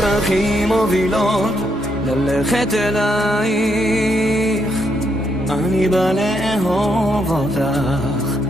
דרכים מובילות ללכת אלייך. אני בא לאהוב אותך,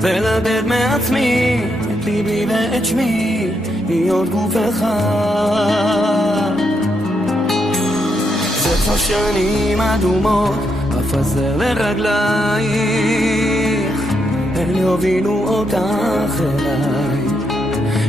ולתת מעצמי את ליבי ואת שמי, להיות גוף אחד. כבר שנים אדומות, אפזר לרגלייך, הם יובילו אותך אליי.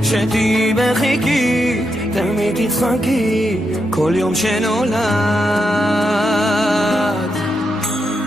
שתהיי בחיקי, תמיד תצחקי, כל יום שנולד.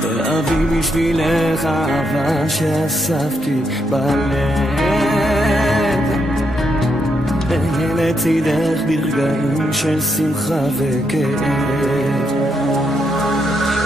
ואביא בשבילך אהבה שאספתי בלב. אהיה לצידך ברגעים של שמחה וכאב.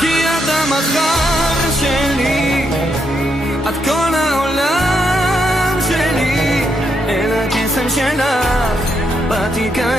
כי את המחר שלי, את כל העולם שלי, אל הקסם שלך, באתי כעת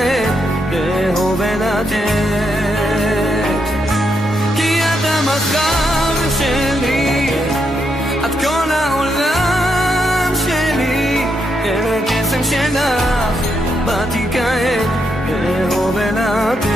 הקסם שלך, באתי כעת לאהוב ולתת.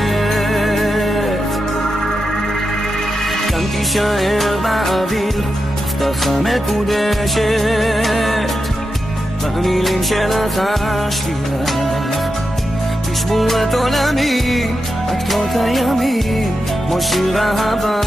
כאן תישאר באוויר, הבטחה מקודשת, במילים שלך חשתי לך, תשמורת עולמי, את כל הימים, כמו שיר אהבה.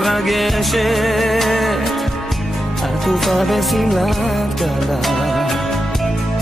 מתרגשת, עטופה בשמלת כלה.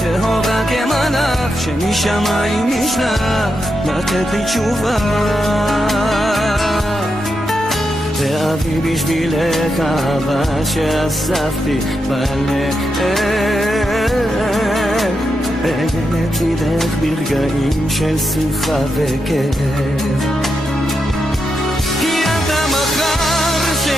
טהורה כמלאך שמשמיים נשלח לתת לי תשובה. ואביא בשבילך אהבה שאספתי בלב. אהיה לצידך ברגעים של שמחה וכאב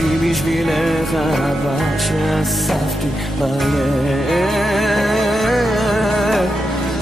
ואביא בשבילך אהבה שאספתי בלב.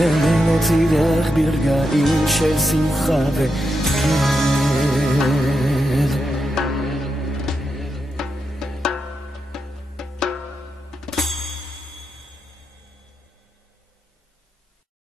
אהיה לצידך ברגעים של שמחה וכאב.